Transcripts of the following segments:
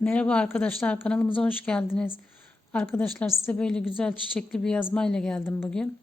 Merhaba arkadaşlar kanalımıza hoş geldiniz. Arkadaşlar size böyle güzel çiçekli bir yazmayla geldim bugün.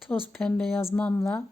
Toz pembe yazmamla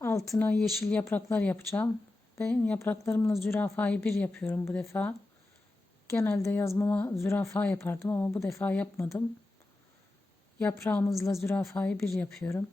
altına yeşil yapraklar yapacağım. Ben yapraklarımla zürafayı bir yapıyorum bu defa. Genelde yazmama zürafa yapardım ama bu defa yapmadım. Yaprağımızla zürafayı bir yapıyorum.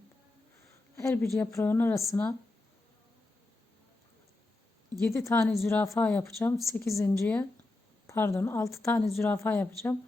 Her bir yaprağın arasına 7 tane zürafa yapacağım. 8.ye pardon 6 tane zürafa yapacağım.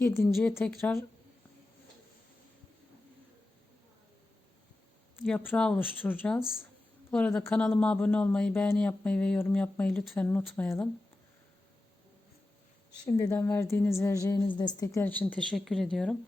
7.ye tekrar yaprağı oluşturacağız. Bu arada kanalıma abone olmayı, beğeni yapmayı ve yorum yapmayı lütfen unutmayalım. Şimdiden verdiğiniz, vereceğiniz destekler için teşekkür ediyorum.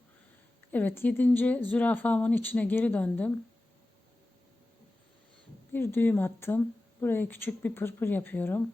Evet 7. zürafamın içine geri döndüm. Bir düğüm attım. Buraya küçük bir pırpır yapıyorum.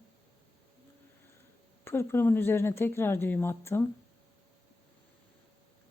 Pırpırımın üzerine tekrar düğüm attım.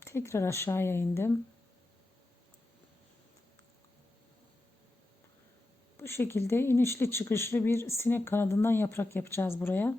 Tekrar aşağıya indim. Bu şekilde inişli çıkışlı bir sinek kanadından yaprak yapacağız buraya.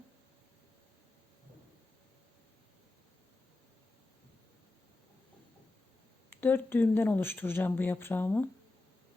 Dört düğümden oluşturacağım bu yaprağımı.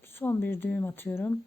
Son bir düğüm atıyorum.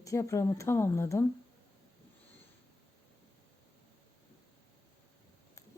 Evet yaprağımı tamamladım.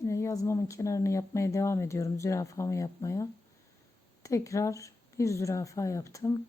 Yine yazmamın kenarını yapmaya devam ediyorum. Zürafamı yapmaya. Tekrar bir zürafa yaptım.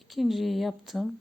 İkinciyi yaptım.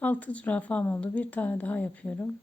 Altı zürafam oldu. Bir tane daha yapıyorum.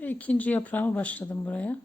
Ve ikinci yaprağımı başladım buraya.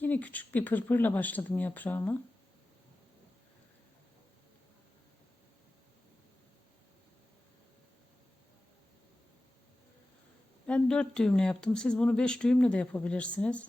Yine küçük bir pırpırla başladım yaprağımı. Ben 4 düğümle yaptım. Siz bunu 5 düğümle de yapabilirsiniz.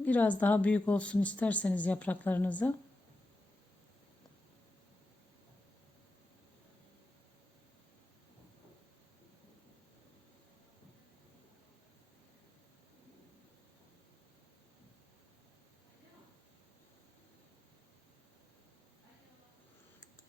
Biraz daha büyük olsun isterseniz yapraklarınızı.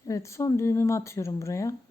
Evet son düğümümü atıyorum buraya.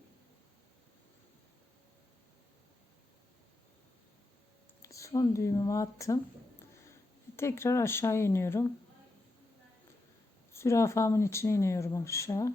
Son düğümümü attım. Tekrar aşağı iniyorum. Zürafamın içine iniyorum aşağı.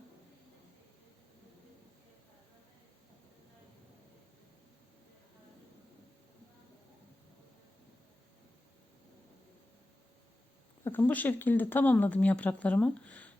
Bakın bu şekilde tamamladım yapraklarımı.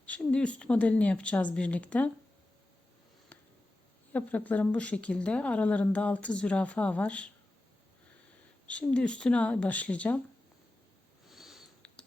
Şimdi üst modelini yapacağız birlikte. Yapraklarım bu şekilde. Aralarında altı zürafa var. Şimdi üstüne başlayacağım.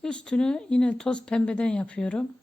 Üstünü yine toz pembeden yapıyorum.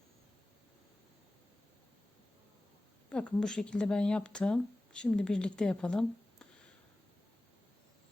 Bakın bu şekilde ben yaptım. Şimdi birlikte yapalım.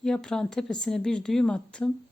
Yaprağın tepesine bir düğüm attım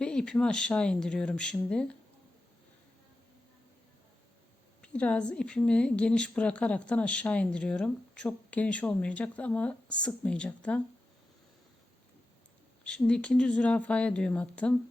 ve ipimi aşağı indiriyorum şimdi. Biraz ipimi geniş bırakaraktan aşağı indiriyorum. Çok geniş olmayacak ama sıkmayacak da. Şimdi ikinci zürafaya düğüm attım.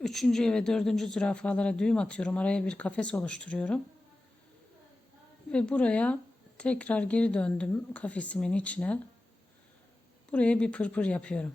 Üçüncü ve dördüncü zürafalara düğüm atıyorum. Araya bir kafes oluşturuyorum. Ve buraya tekrar geri döndüm kafesimin içine. Buraya bir pırpır yapıyorum.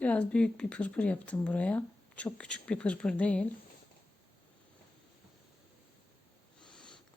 Biraz büyük bir pırpır yaptım buraya. Çok küçük bir pırpır değil.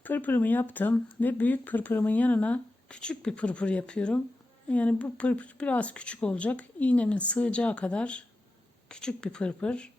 Pırpırımı yaptım ve büyük pırpırımın yanına küçük bir pırpır yapıyorum. Yani bu pırpır biraz küçük olacak. İğnemin sığacağı kadar küçük bir pırpır.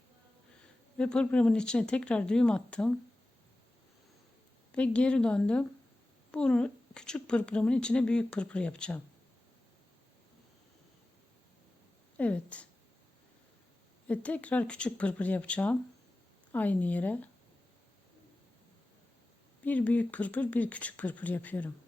Ve pırpırımın içine tekrar düğüm attım. Ve geri döndüm. Bunu küçük pırpırımın içine büyük pırpır yapacağım. Evet. Ve tekrar küçük pırpır yapacağım. Aynı yere. Bir büyük pırpır, bir küçük pırpır yapıyorum.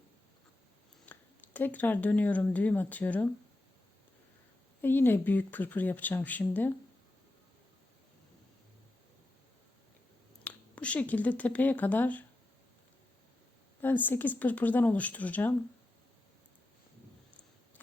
Tekrar dönüyorum, düğüm atıyorum. Ve yine büyük pırpır yapacağım şimdi. Bu şekilde tepeye kadar ben 8 pırpırdan oluşturacağım.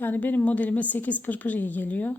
Yani benim modelime 8 pırpır iyi geliyor.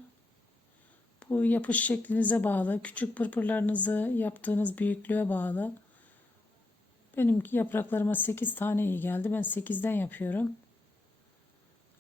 Bu yapış şeklinize bağlı. Küçük pırpırlarınızı yaptığınız büyüklüğe bağlı. Benim yapraklarıma 8 tane iyi geldi. Ben 8'den yapıyorum.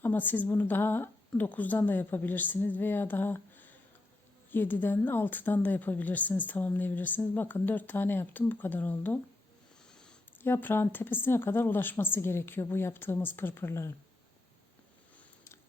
Ama siz bunu daha 9'dan da yapabilirsiniz veya daha 7'den 6'dan da yapabilirsiniz tamamlayabilirsiniz. Bakın 4 tane yaptım bu kadar oldu. Yaprağın tepesine kadar ulaşması gerekiyor bu yaptığımız pırpırların.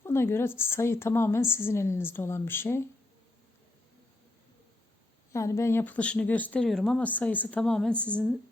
Buna göre sayı tamamen sizin elinizde olan bir şey. Yani ben yapılışını gösteriyorum ama sayısı tamamen sizin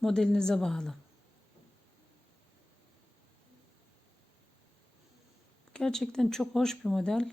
modelinize bağlı. Gerçekten çok hoş bir model.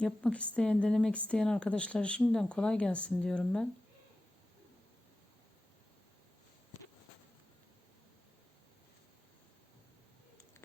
Yapmak isteyen, denemek isteyen arkadaşlara şimdiden kolay gelsin diyorum ben.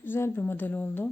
Güzel bir model oldu.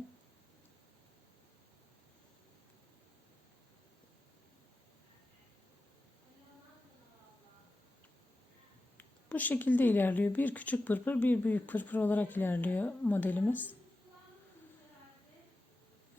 Bu şekilde ilerliyor. Bir küçük pırpır, bir büyük pırpır olarak ilerliyor modelimiz.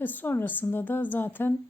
Ve sonrasında da zaten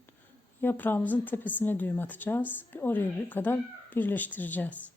yaprağımızın tepesine düğüm atacağız. Oraya bir kadar birleştireceğiz.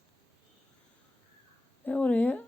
Ve oraya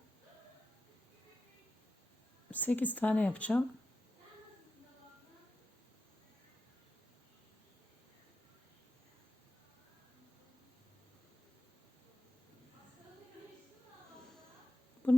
8 tane yapacağım.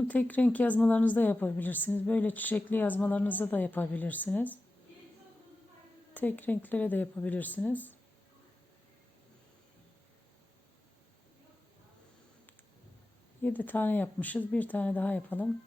Bunu tek renk yazmalarınızda yapabilirsiniz. Böyle çiçekli yazmalarınızda da yapabilirsiniz. Tek renklere de yapabilirsiniz. Yedi tane yapmışız. Bir tane daha yapalım.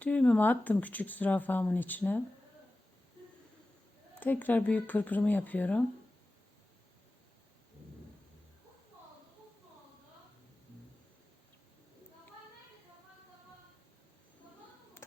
Düğümümü attım küçük zürafamın içine. Tekrar büyük pırpırımı yapıyorum.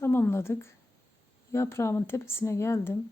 Tamamladık. Yaprağımın tepesine geldim.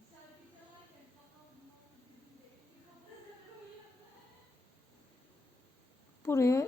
Buraya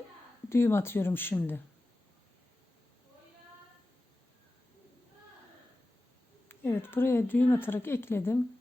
düğüm atıyorum şimdi. Evet buraya düğüm atarak ekledim.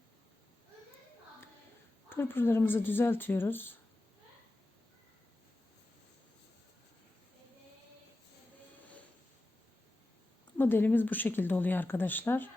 Pırpırlarımızı düzeltiyoruz. Modelimiz bu şekilde oluyor arkadaşlar.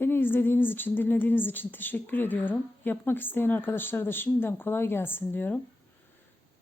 Beni izlediğiniz için, dinlediğiniz için teşekkür ediyorum. Yapmak isteyen arkadaşlara da şimdiden kolay gelsin diyorum.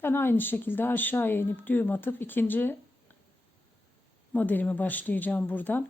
Ben aynı şekilde aşağıya inip düğüm atıp ikinci modelimi başlayacağım buradan.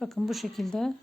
Bakın bu şekilde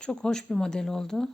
çok hoş bir model oldu.